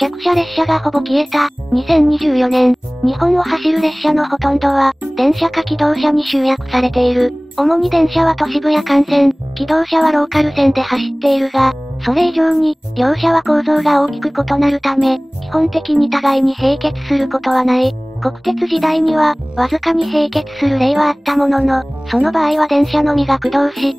客車列車がほぼ消えた、2024年、日本を走る列車のほとんどは、電車か機動車に集約されている。主に電車は都市部や幹線、機動車はローカル線で走っているが、それ以上に、両者は構造が大きく異なるため、基本的に互いに並結することはない。国鉄時代には、わずかに並結する例はあったものの、その場合は電車のみが駆動し、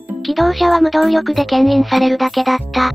機動車は無動力で牽引されるだけだった。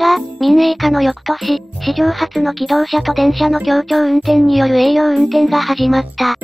が、民営化の翌年、史上初の機動車と電車の協調運転による営業運転が始まった。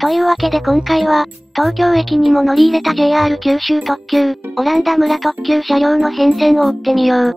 というわけで今回は、東京駅にも乗り入れた JR 九州特急、オランダ村特急車両の変遷を追ってみよう。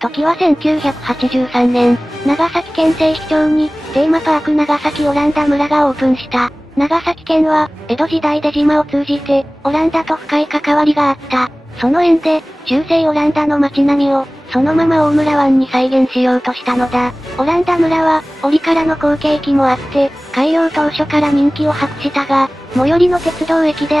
時は1983年、長崎県西市町に、テーマパーク長崎オランダ村がオープンした。長崎県は、江戸時代で島を通じて、オランダと深い関わりがあった。その縁で、中世オランダの街並みを、そのまま大村湾に再現しようとしたのだ。オランダ村は、折からの後継機もあって、開業当初から人気を博したが、最寄りの鉄道駅で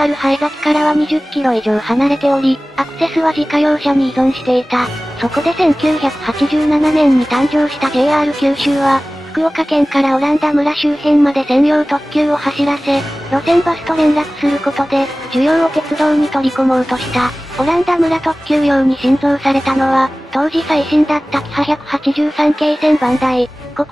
ある灰崎からは20キロ以上離れており、アクセスは自家用車に依存していた。そこで1987年に誕生した JR 九州は、福岡県からオランダ村周辺まで専用特急を走らせ、路線バスと連絡することで、需要を鉄道に取り込もうとした。オランダ村特急用に新造されたのは、当時最新だったキハ183系線番台。国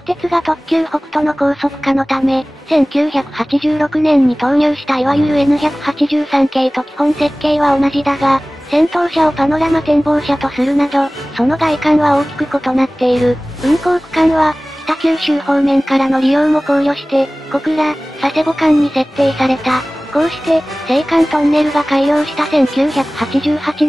鉄が特急北斗の高速化のため、1986年に投入したいわゆる N183 系と基本設計は同じだが、先頭車をパノラマ展望車とするなど、その外観は大きく異なっている。運行区間は、北九州方面からの利用も考慮して、小倉、佐世保間に設定された。こうして、青函トンネルが開業した1988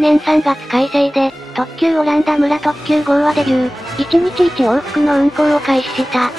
年3月改正で、特急オランダ村特急号はデビュー。1日1往復の運行を開始した。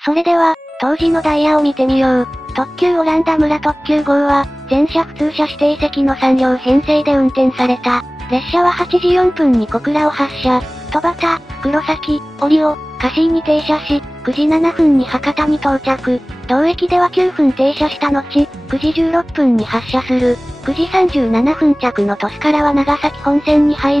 それでは、当時のダイヤを見てみよう。特急オランダ村特急号は、全車普通車指定席の3両編成で運転された。列車は8時4分に小倉を発車、戸端、黒崎、折尾、カシーに停車し、9時7分に博多に到着。同駅では9分停車した後、9時16分に発車する。9時37分着の鳥栖からは長崎本線に入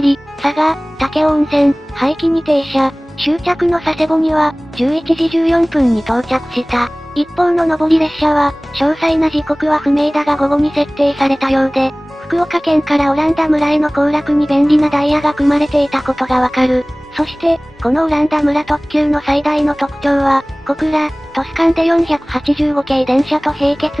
り、佐賀、武雄温泉、廃棄に停車。終着の佐世保には、11時14分に到着した。一方の上り列車は、詳細な時刻は不明だが午後に設定されたようで、福岡県からオランダ村への行楽に便利なダイヤが組まれていたことがわかる。そして、このオランダ村特急の最大の特徴は、小倉、都市間で485系電車と並結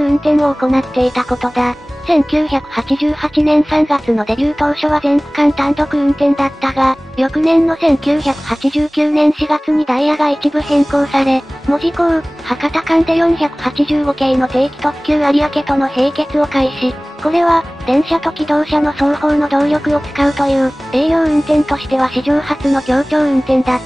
運転を行っていたことだ。1988年3月のデビュー当初は全区間単独運転だったが、翌年の1989年4月にダイヤが一部変更され、文字港、博多間で485系の定期特急有明との並結を開始。これは、電車と機動車の双方の動力を使うという、営業運転としては史上初の協調運転だっ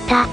た。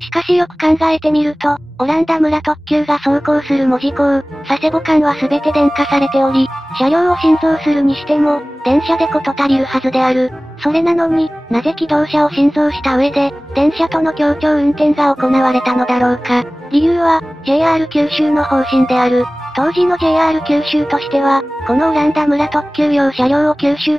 しかしよく考えてみると、オランダ村特急が走行する文字港、佐世保間は全て電化されており、車両を新造するにしても、電車で事足りるはずである。それなのに、なぜ機動車を新造した上で、電車との協調運転が行われたのだろうか。理由は、JR 九州の方針である。当時の JR 九州としては、このオランダ村特急用車両を九州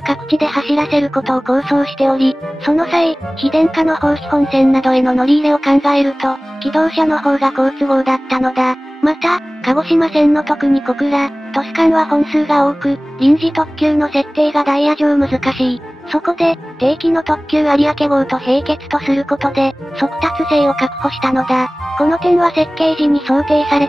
各地で走らせることを構想しており、その際、非電化の放置本線などへの乗り入れを考えると、機動車の方が好都合だったのだ。また、鹿児島線の特に小倉、都市間は本数が多く、臨時特急の設定がダイヤ上難しい。そこで、定期の特急有明号と並結とすることで、速達性を確保したのだ。この点は設計時に想定され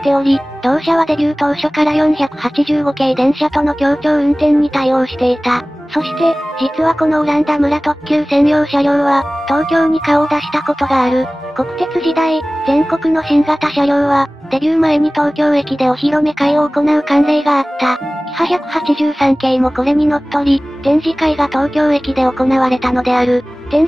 ており、同社はデビュー当初から485系電車との協調運転に対応していた。そして、実はこのオランダ村特急専用車両は、東京に顔を出したことがある。国鉄時代、全国の新型車両は、デビュー前に東京駅でお披露目会を行う慣例があった。キハ183系もこれに乗っ取り、展示会が東京駅で行われたのである。展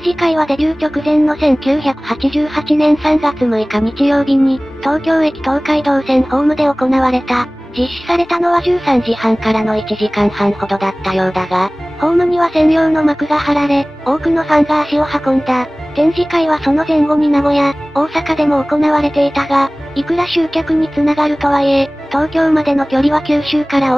示会はデビュー直前の1988年3月6日日曜日に、東京駅東海道線ホームで行われた。実施されたのは13時半からの1時間半ほどだったようだが、ホームには専用の幕が張られ、多くのファンが足を運んだ。展示会はその前後に名古屋、大阪でも行われていたが、いくら集客につながるとはいえ、東京までの距離は九州から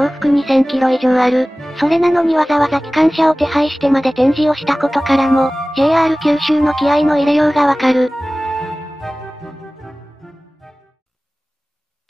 往復2000キロ以上ある。それなのにわざわざ機関車を手配してまで展示をしたことからも、JR 九州の気合の入れようがわかる。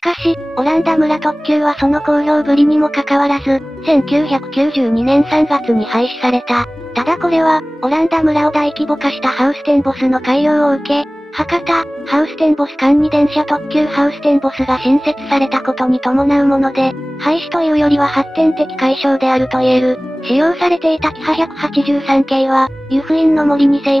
しかし、オランダ村特急はその好評ぶりにもかかわらず、1992年3月に廃止された。ただこれは、オランダ村を大規模化したハウステンボスの改良を受け、博多、ハウステンボス間に電車特急ハウステンボスが新設されたことに伴うもので、廃止というよりは発展的解消であると言える。使用されていたキハ183系は、湯布院の森に整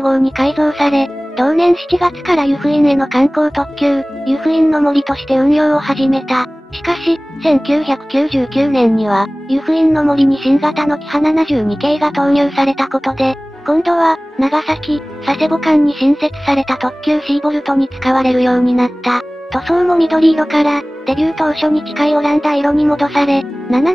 合に改造され、同年7月から湯布院への観光特急、湯布院の森として運用を始めた。しかし、1999年には、湯布院の森に新型のキハ72系が投入されたことで、今度は、長崎、佐世保間に新設された特急シーボルトに使われるようになった。塗装も緑色から、デビュー当初に近いオランダ色に戻され、7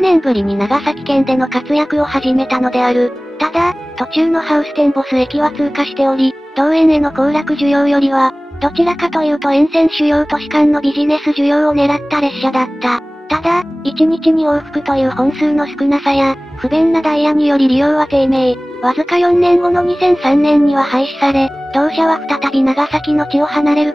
年ぶりに長崎県での活躍を始めたのである。ただ、途中のハウステンボス駅は通過しており、同園への行楽需要よりは、どちらかというと沿線主要都市間のビジネス需要を狙った列車だった。ただ、1日に往復という本数の少なさや、不便なダイヤにより利用は低迷。わずか4年後の2003年には廃止され、同社は再び長崎の地を離れる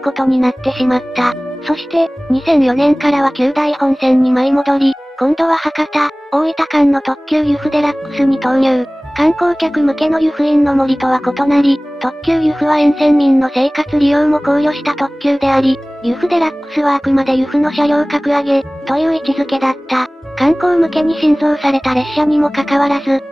ことになってしまった。そして、2004年からは旧大本線に舞い戻り、今度は博多、大分間の特急ユフデラックスに投入。観光客向けの湯布院の森とは異なり、特急湯布は沿線民の生活利用も考慮した特急であり、湯布デラックスはあくまで湯布の車両格上げ、という位置づけだった。観光向けに新造された列車にもかかわらず、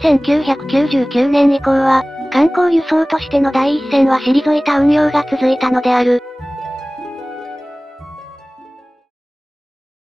1999年以降は、観光輸送としての第一線は退いた運用が続いたのである。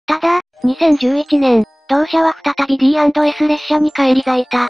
ただ、2011年、同社は再び D&S 列車に返り咲いた。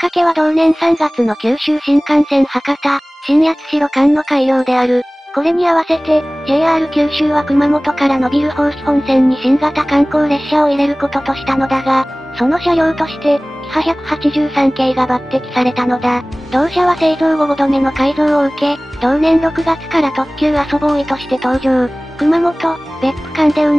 きっかけは同年3月の九州新幹線博多、新八代間の開業である。これに合わせて、JR 九州は熊本から伸びる方比本線に新型観光列車を入れることとしたのだが、その車両として、キハ183系が抜擢されたのだ。同社は製造後5度目の改造を受け、同年6月から特急アソボーイとして登場。熊本、別府間で運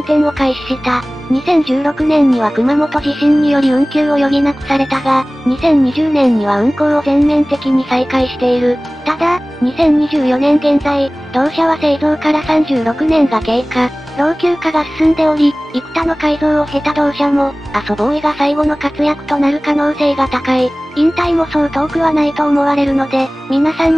転を開始した。2016年には熊本地震により運休を余儀なくされたが、2020年には運行を全面的に再開している。ただ、2024年現在、同社は製造から36年が経過。老朽化が進んでおり、幾多の改造を経た同社も、遊ぼういが最後の活躍となる可能性が高い。引退もそう遠くはないと思われるので、皆さん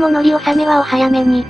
も乗り納めはお早めに。